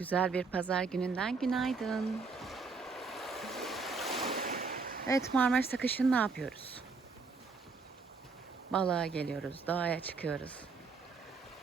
Güzel bir pazar gününden günaydın. Evet Marmaris Akışı'nı ne yapıyoruz? Balığa geliyoruz, doğaya çıkıyoruz.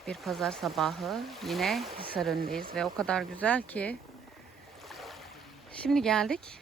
Bir pazar sabahı yine Hisar önündeyiz ve o kadar güzel ki. Şimdi geldik.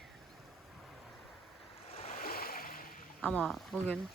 Ama bugün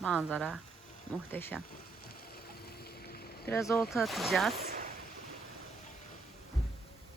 manzara muhteşem. Biraz olta atacağız.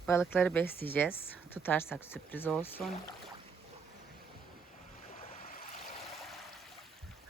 Balıkları besleyeceğiz. Tutarsak sürpriz olsun.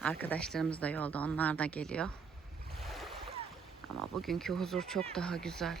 Arkadaşlarımız da yolda. Onlar da geliyor. Ama bugünkü huzur çok daha güzel.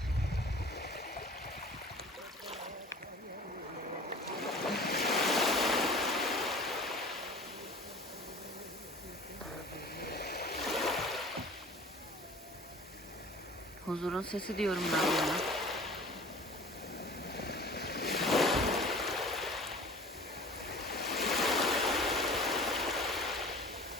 Huzurun sesi diyorum ben buna.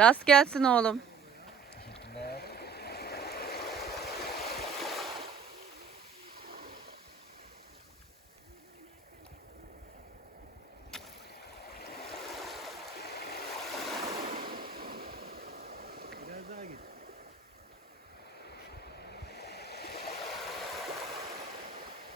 Rast gelsin oğlum.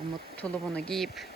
Umut tulumunu giyip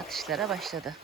atışlara başladı.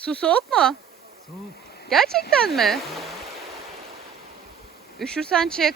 Su soğuk mu? Soğuk. Gerçekten mi? Üşürsen çık.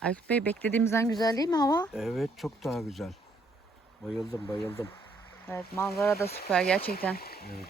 Aykut Bey beklediğimizden güzel değil mi hava? Evet çok daha güzel. Bayıldım bayıldım. Evet manzara da süper gerçekten. Evet.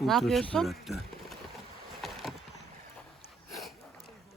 Ne yapıyorsun? süper hatta.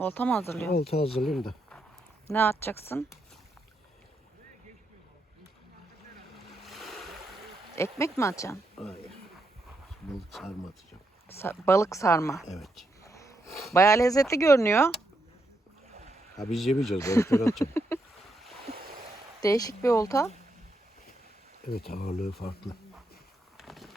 Olta mı hazırlıyor? Olta hazırlayayım da. Ne atacaksın? Ekmek mi atacaksın? Hayır. Balık sarma atacağım. Sa- balık sarma. Evet. Bayağı lezzetli görünüyor. Ha biz yemeyeceğiz balıkları atacağım. Değişik bir olta. evet ağırlığı farklı.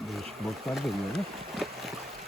Değişik modlar deniyorlar.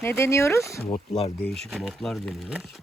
Ne deniyoruz? Modlar, değişik modlar deniyoruz.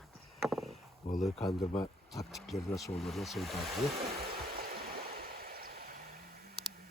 Balığı kandırma taktikleri nasıl olur, nasıl diye.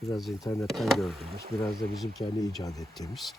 Biraz internetten gördüğümüz, biraz da bizim kendi icat ettiğimiz.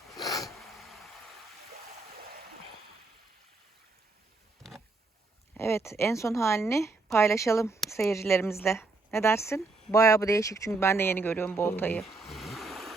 Evet en son halini paylaşalım seyircilerimizle. Ne dersin? Bayağı bir değişik çünkü ben de yeni görüyorum bu oltayı.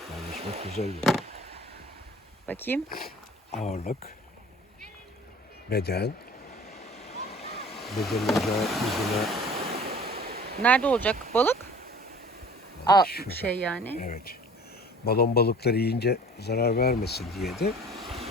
Paylaşmak güzel bir Bakayım. Ağırlık, beden, bedenin ocağı yüzüne, Nerede olacak balık? Aa, şurada. şey yani. evet. Balon balıkları yiyince zarar vermesin diye de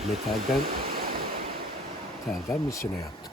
metalden telden misine yaptık.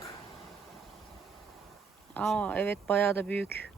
Aa evet bayağı da büyük.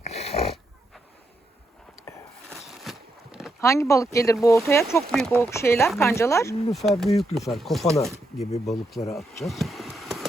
Hangi balık gelir bu oltaya? Çok büyük o şeyler, kancalar. Lüfer, büyük lüfer, kofana gibi balıklara atacağız.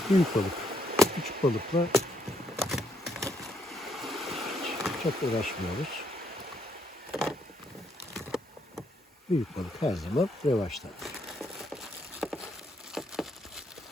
Büyük balık. Küçük balıkla çok uğraşmıyoruz. Büyük balık her zaman revaçta.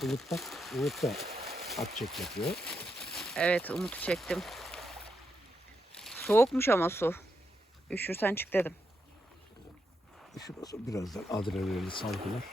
Umut bak, Umut da at çek yapıyor. Evet Umut'u çektim. Soğukmuş ama su. Üşürsen çık dedim. Şurası birazdan adrenalini salgılar.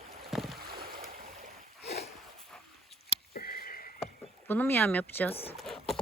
Bunu mu yem yapacağız?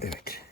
Evet.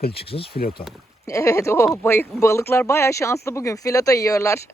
Kılçıksız filota. Evet o bayık, balıklar bayağı şanslı bugün. Fileto yiyorlar.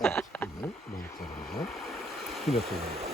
Bunlar balıklarımızdan filotolar.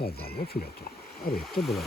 Sardalya filoto. Arayıp da bulalım.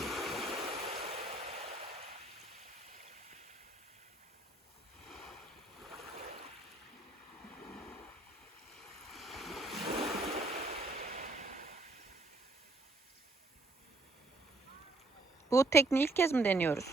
Bu tekniği ilk kez mi deniyoruz?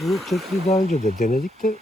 Bu tekniği daha önce de denedik de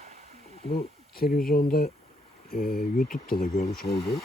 bu televizyonda e, YouTube'da da görmüş olduğum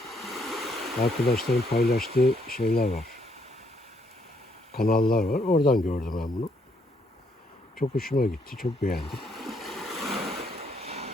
arkadaşların paylaştığı şeyler var. Kanallar var. Oradan gördüm ben bunu. Çok hoşuma gitti. Çok beğendim.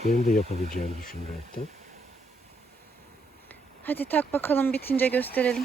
Benim de yapabileceğimi hatta. Hadi tak bakalım bitince gösterelim.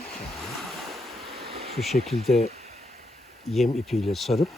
Şu şekilde yem ipiyle sarıp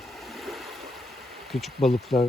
küçük balıklar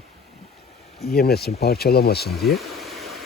yemesin, parçalamasın diye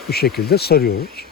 bu şekilde sarıyoruz.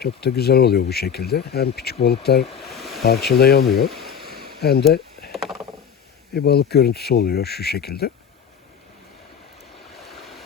Çok da güzel oluyor bu şekilde. Hem küçük balıklar parçalayamıyor hem de bir balık görüntüsü oluyor şu şekilde.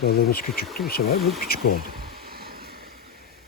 Balığımız küçüktü. Bu sefer bu küçük oldu.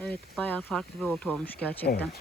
Evet bayağı farklı bir olta olmuş gerçekten. Evet.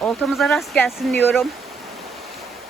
Oltamıza rast gelsin diyorum.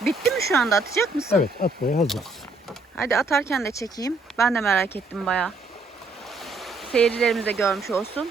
Bitti mi şu anda atacak mısın? Evet atmaya hazırız. Hadi atarken de çekeyim. Ben de merak ettim bayağı. Seyircilerimiz de görmüş olsun.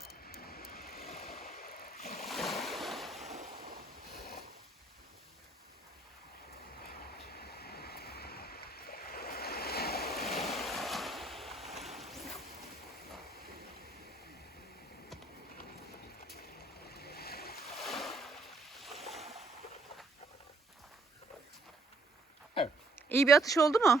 İyi bir atış oldu mu?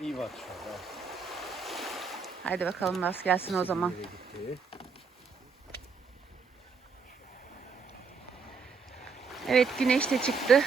İyi bak şu an. Haydi bakalım rast gelsin o zaman. Evet güneş de çıktı.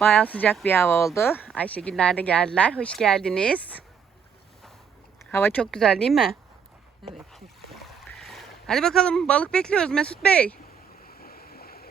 Bayağı sıcak bir hava oldu. Ayşegüller de geldiler. Hoş geldiniz. Hava çok güzel değil mi? Evet. Hadi bakalım balık bekliyoruz Mesut Bey.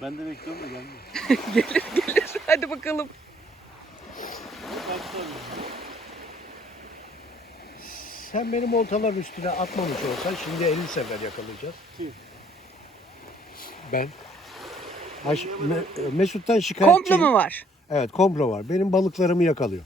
Ben de bekliyorum da gelmiyor. gelir gelir. Hadi bakalım. Sen benim oltaların üstüne atmamış olsan şimdi 50 sefer yakalayacağız. Kim? Ben. Aş- Me- Mesut'tan şikayetçiyim. Komplo mu var? Evet komplo var. Benim balıklarımı yakalıyor.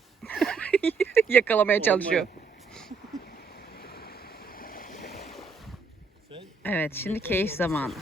Yakalamaya çalışıyor. Evet şimdi keyif zamanı.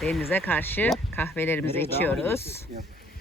Denize karşı kahvelerimizi içiyoruz.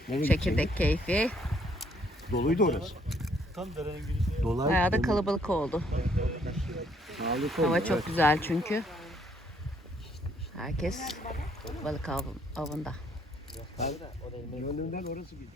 Nereye Çekirdek keyfi. Doluydu orası. Tam derenin girişine. Dolar. Bayağı da kalabalık oldu. Harika Hava oldu, çok evet. güzel çünkü. Herkes balık av- avında. Gönlümden orası gidiyor.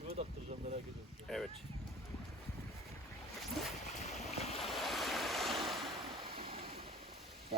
Kime taktıracağım merak ediyorum. Evet. İşte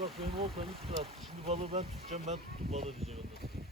bak benim oltam üstüne attı. Şimdi balığı ben tutacağım ben tuttum balığı diyecek ondan. sonra.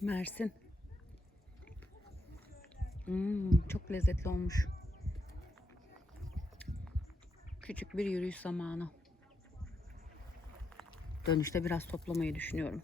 Mersin. Hmm, çok lezzetli olmuş. Küçük bir yürüyüş zamanı. Dönüşte biraz toplamayı düşünüyorum.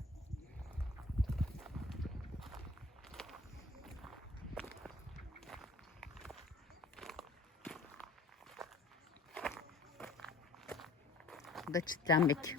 Bu da çitlenmek.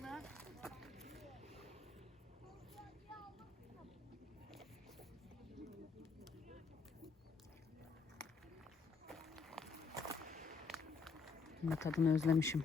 Ama tadını özlemişim.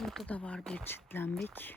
Burada da var bir çitlenmek.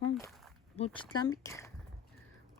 Hı, Bu çitlenmek.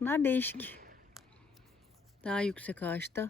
Bunlar değişik. Daha yüksek ağaçta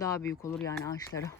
daha büyük olur yani ağaçlara.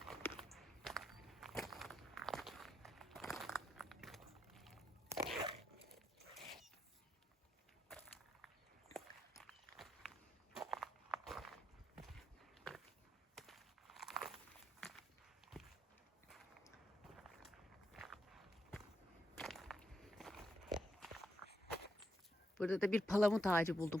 Burada da bir palamut ağacı buldum.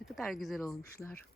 Ne kadar güzel olmuşlar.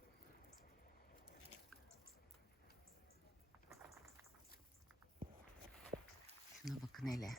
Şuna bakın hele.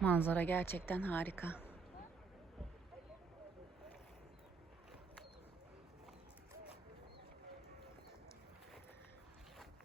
Manzara gerçekten harika.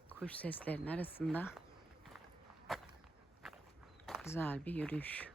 Kuş seslerinin arasında güzel bir yürüyüş.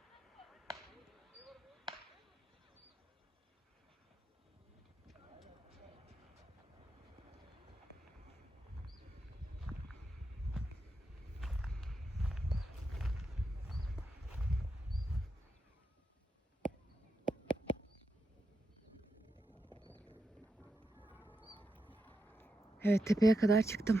Evet tepeye kadar çıktım.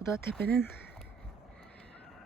Bu da tepenin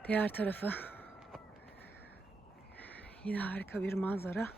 diğer tarafı. Yine harika bir manzara.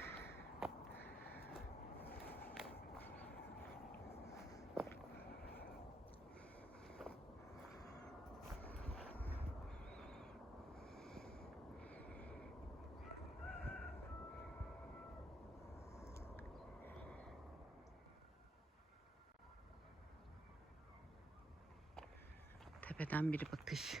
Tepeden bir bakış.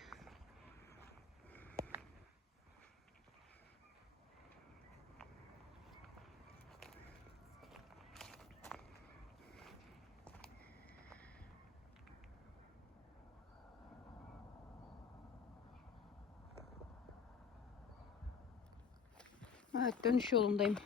Evet dönüş yolundayım.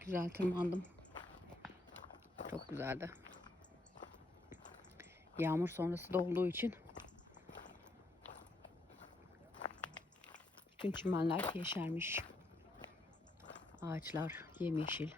Güzel tırmandım. Çok güzeldi. Yağmur sonrası da olduğu için bütün çimenler yeşermiş. Ağaçlar yemyeşil.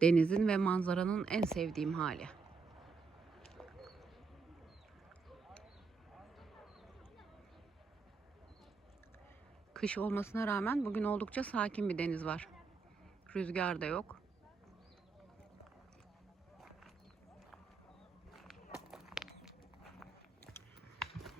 Denizin ve manzaranın en sevdiğim hali. Kış olmasına rağmen bugün oldukça sakin bir deniz var. Rüzgar da yok.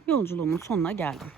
Yolculuğumun sonuna geldim.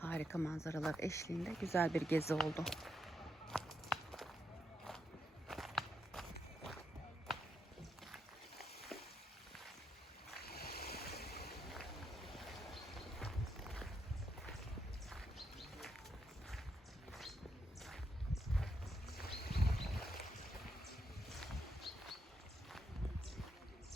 Harika manzaralar eşliğinde güzel bir gezi oldu.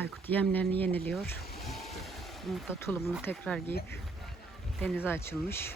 Aykut yemlerini yeniliyor. Umut da tulumunu tekrar giyip denize açılmış.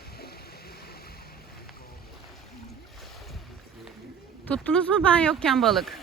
Tuttunuz mu ben yokken balık?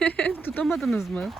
Tutamadınız mı?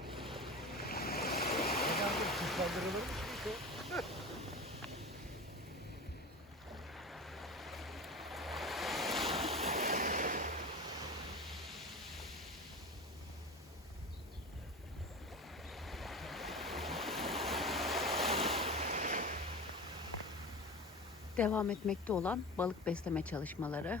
devam etmekte olan balık besleme çalışmaları.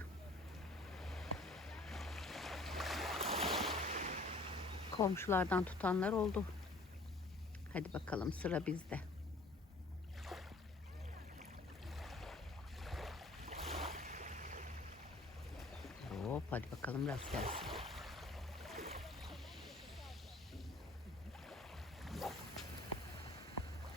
Komşulardan tutanlar oldu. Hadi bakalım sıra bizde. Hop hadi bakalım rast gelsin.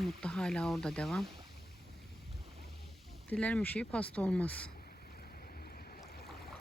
Umut da hala orada devam. Dilerim üşüyüp pasta olmaz.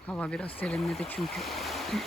Hava biraz serinledi çünkü.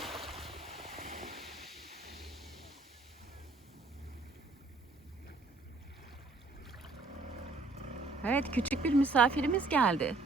Evet küçük bir misafirimiz geldi.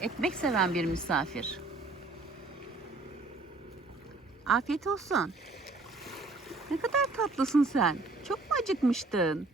Ekmek seven bir misafir. Afiyet olsun. Ne kadar tatlısın sen. Çok mu acıkmıştın?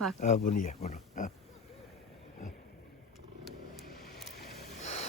Bak Al bunu ye bunu. Al.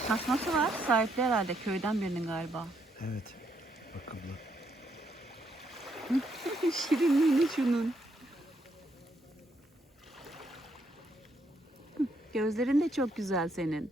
tasması var. Sahipli herhalde köyden birinin galiba. Evet. Bakımlı. Şirinliğini şunun. Gözlerin de çok güzel senin.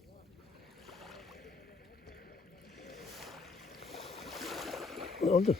Oldu.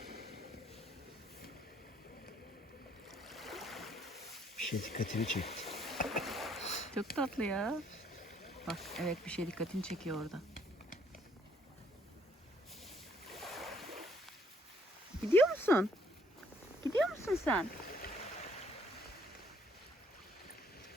Şey dikkatini çekti. Çok tatlı ya. Bak evet bir şey dikkatini çekiyor orada. Gidiyor musun? Gidiyor musun sen?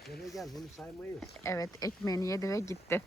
Gel gel bunu saymayız. Evet ekmeğini yedi ve gitti.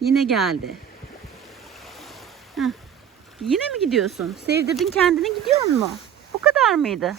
Yine geldi. Heh. Yine mi gidiyorsun? Sevdirdin kendini gidiyor mu? Bu kadar mıydı?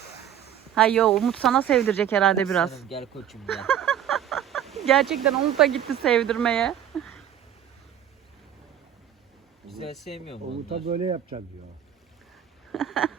Ha yo Umut sana sevdirecek herhalde biraz. Canım, gel koçum gel. Gerçekten Umut'a gitti sevdirmeye. Güzel sevmiyorum Umut'a böyle yapacaksın diyor.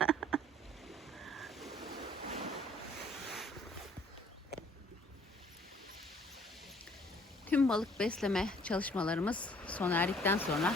Tüm balık besleme çalışmalarımız sona erdikten sonra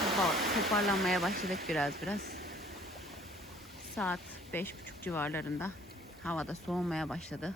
topa- toparlanmaya başladık biraz biraz. Saat beş buçuk civarlarında havada soğumaya başladı.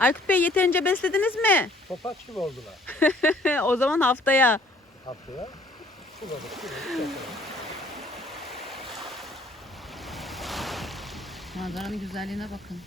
Aykut Bey yeterince beslediniz mi? Topaç gibi oldular. o zaman haftaya. Haftaya suladık suladık. Manzaranın güzelliğine bakın.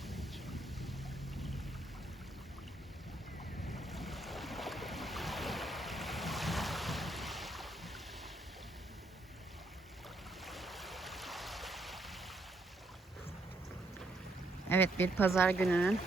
Evet bir pazar gününün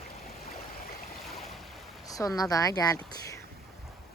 sonuna daha geldik.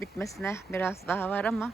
Bitmesine biraz daha var ama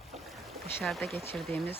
dışarıda geçirdiğimiz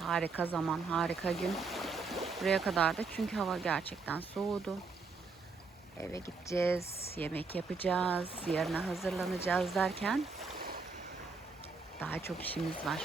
harika zaman, harika gün buraya kadardı. Çünkü hava gerçekten soğudu. Eve gideceğiz, yemek yapacağız, yarına hazırlanacağız derken daha çok işimiz var.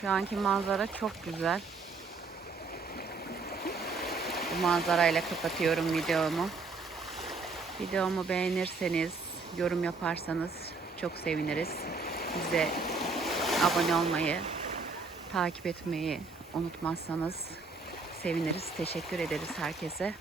Şu anki manzara çok güzel. Bu manzarayla kapatıyorum videomu. Videomu beğenirseniz, yorum yaparsanız çok seviniriz. Bize abone olmayı, takip etmeyi unutmazsanız seviniriz. Teşekkür ederiz herkese.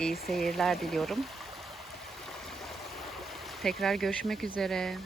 İyi seyirler diliyorum. Tekrar görüşmek üzere.